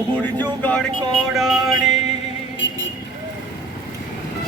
খবর জোগাড় করারে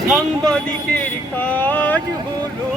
সাংবাদিকের কাজ হলো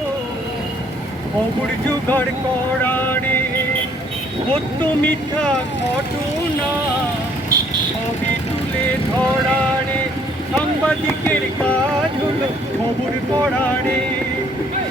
খবর জোগাড় করারে সত্য মিথ্যা ঘটনা সবই তুলে ধরারে সাংবাদিকের কাজ হলো খবর পড়ারে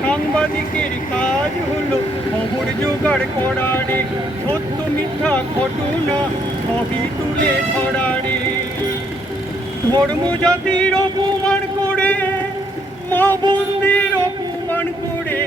সাংবাদিকের কাজ হলো খবর জোগাড় করারে সত্য মিথ্যা ঘটনা সবই তুলে ধরারে। ধর্ম জাতির অপমান করে, মা বন্দির অপমান করে।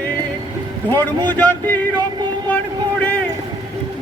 ধর্ম জাতির অপমান করে,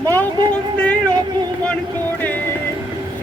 মা বন্দির অপমান করে।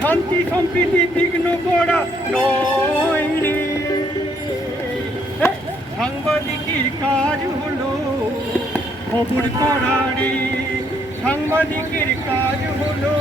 শান্তি, সম্প্রীতি, বিঘ্ন করা নয় রে। সাংবাদিকের কাজ হলো খবর করা রে। সাংবাদিকের কাজ হলো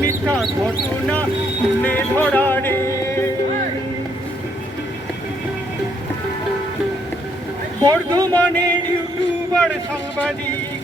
মিথ্যা ঘটনা তুলে ধরা রে। বর্ধমানের ইউটিউবার সাংবাদিক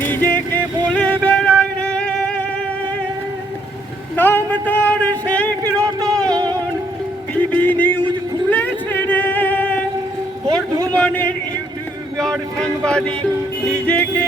নিজেকে বলে বেড়ায় রে। নাম তার শেখ রতন টিভি নিউজ খুলেছে রে। বর্ধমানের ইউটিউবার সাংবাদিক, নিজেকে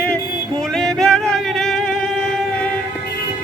বলে বেড়ায় রে।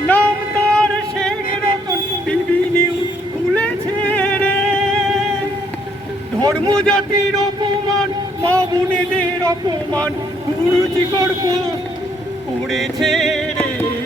নাম তার শেখ রতন, টিভি নিউজ খুলেছে রে। ধর্ম জাতির অপমান, মা বোনেদের অপমান কুরুচিকর করেছে রে।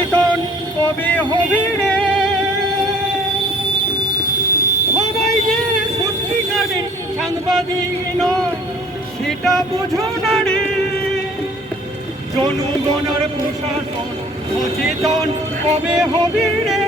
সচেতন কবে হবে রে সবাই যে সত্যিকারে সাংবাদিক নয়, সেটা বোঝো না রে জনগণের প্রশাসন সচেতন কবে হবে রে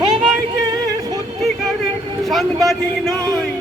সবাই যে সত্যিকারে সাংবাদিক নয়,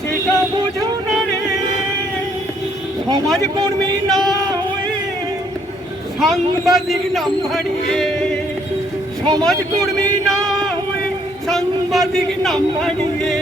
সেটা বোঝো না রে সমাজকর্মী না হয়ে সাংবাদিক নাম হারিয়ে, সমাজকর্মী না হয়ে সাংবাদিক নাম হারিয়ে,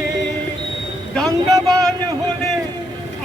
দাঙ্গাবাজ হলে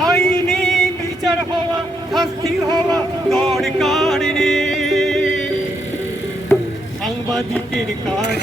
আইনি বিচার হওয়া, শাস্তি হওয়া দরকার রে। সাংবাদিকের কাজ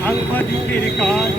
সাংবাদিকের কাজ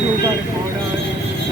জোগাড় করা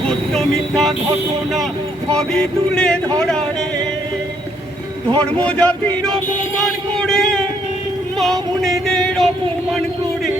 সত্য মিথ্যা ঘটনা সবই তুলে ধরা রে। ধর্ম জাতির অপমান করে মা বোনেদের অপমান করে,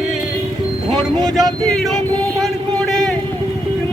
ধর্ম জাতির অপমান করে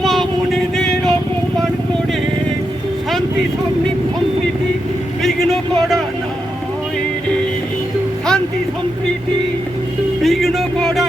মা বোনেদের অপমান করে। শান্তি সম্প্রীতি বিঘ্ন করা নয় রে। শান্তি সম্প্রীতি বিঘ্ন করা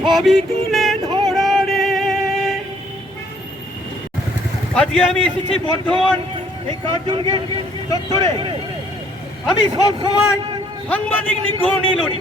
সাংবাদিকের তুলে ধরা রে আজকে আমি এসেছি বর্ধমান এই কার্জন গেট চত্বরে আমি সব সময় সাংবাদিক নিগ্রহ নিয়ে লড়ি।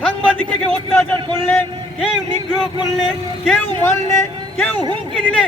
সাংবাদিককে অত্যাচার করলে, কেউ নিগ্রহ করলে, কেউ মারলে কেউ হুমকি দিলে,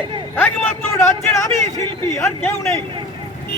একমাত্র রাজ্যের আমি শিল্পী, আর কেউ নেই।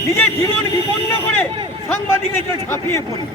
নিজের জীবন বিপন্ন করে সাংবাদিকের জন্য ঝাঁপিয়ে পড়ি।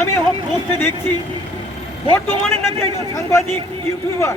আমি হব পোস্টে দেখছি, বর্তমানে নাকি একজন সাংবাদিক, ইউটিউবার।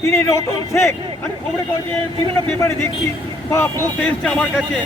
তিনি রতন শেখ। আমি খবরে কাগজে বিভিন্ন পেপারে দেখছি বা পোস্ট এসছে আমার কাছে।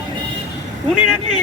উনি নাকি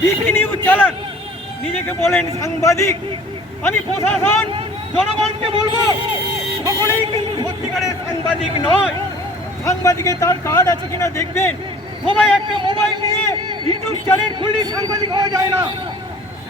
টিভি নিউজ চালান। নিজেকে বলেন সাংবাদিক। আমি প্রশাসন, জনগণকে বলব, সকলেই কিন্তু সত্যিকারের সাংবাদিক নয়। সাংবাদিকের তার কার্ড আছে কিনা দেখবেন। সবাই একটা মোবাইল নিয়ে ইউটিউব চ্যানেল খুললেই সাংবাদিক হওয়া যায় না।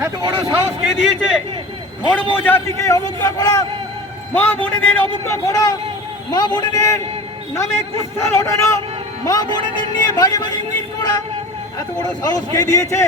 এত বড় সাহস কে দিয়েছে? ধর্ম, জাতিকে অবজ্ঞা করা, মা বোনেদের অবজ্ঞা করা, মা বোনেদের নামে কুস্তা লটানো, মা বোনেদের নিয়ে বাজে বাজে ইঙ্গিত করা। এত বড় সাহস কে দিয়েছে?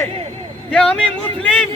যে আমি মুসলিম,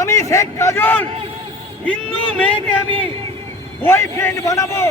আমি শেখ কাজল হিন্দু মেয়েকে আমি বয়ফ্রেন্ড বানাবো,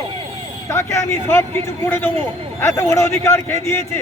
তাকে আমি সব কিছু করে দেবো। এত বড় অধিকার কে দিয়েছে?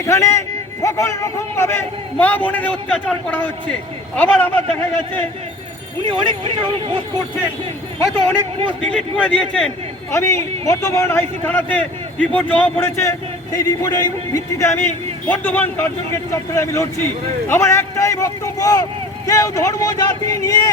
এখানে সকল রকম ভাবে মা বোনেদের অত্যাচার করা হচ্ছে। আবার আবার দেখা গেছে, উনি অনেক কিছু পোস্ট করছেন, হয়তো অনেক পোস্ট ডিলিট করে দিয়েছেন। আমি বর্ধমান আইসি থানাতে রিপোর্ট জমা পড়েছে, সেই রিপোর্টের ভিত্তিতে আমি বর্ধমান কার্জন গেট চত্বরে আমি লড়ছি। আমার একটাই বক্তব্য, কেউ ধর্ম জাতি নিয়ে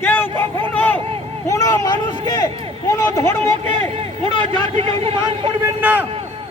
কেউ কখনো কোনো মানুষকে, কোনো ধর্মকে, কোনো জাতিকে অপমান করবেন না।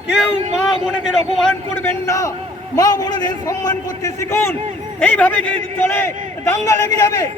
কেউ মা বোনেদের অপমান করবেন না। মা বোনেদের সম্মান করতে শিখুন। এইভাবে যদি চলে, দাঙ্গা লেগে যাবে।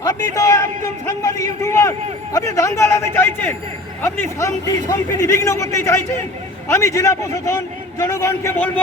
আপনি তো একজন সাংবাদিক ইউটিউবার। আপনি দাঙ্গা লাগাতে চাইছেন। আপনি শান্তি সম্প্রীতি বিঘ্ন করতে চাইছেন। আমি জেলা প্রশাসন, জনগণকে বলব,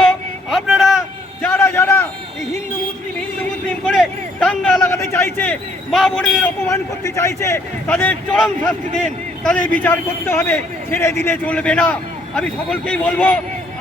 আপনারা যারা যারা এই হিন্দু মুসলিম হিন্দু মুসলিম করে দাঙ্গা লাগাতে চাইছে, মা বোনের অপমান করতে চাইছে, তাদের চরম শাস্তি দিন, তাদের বিচার করতে হবে, ছেড়ে দিলে চলবে না। আমি সকলকেই বলব,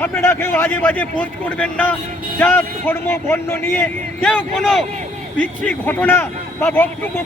আপনারা কেউ আজে বাজে পোস্ট করবেন না যা ধর্ম, বর্ণ নিয়ে কেউ কোনো বিচ্ছিরি ঘটনা বা বক্তব্য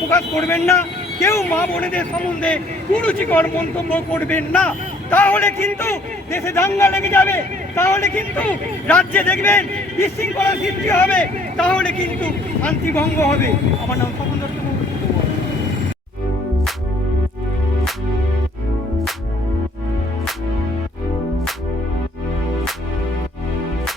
প্রকাশ করবেন না, কেউ মা বোনেদের সম্বন্ধে কুরুচিকর মন্তব্য করবেন না। তাহলে কিন্তু দেশে দাঙ্গা লেগে যাবে। তাহলে কিন্তু রাজ্যে দেখবেন বিশৃঙ্খলা সৃষ্টি হবে। তাহলে কিন্তু শান্তি ভঙ্গ হবে। আমার নাম স্বপন দত্ত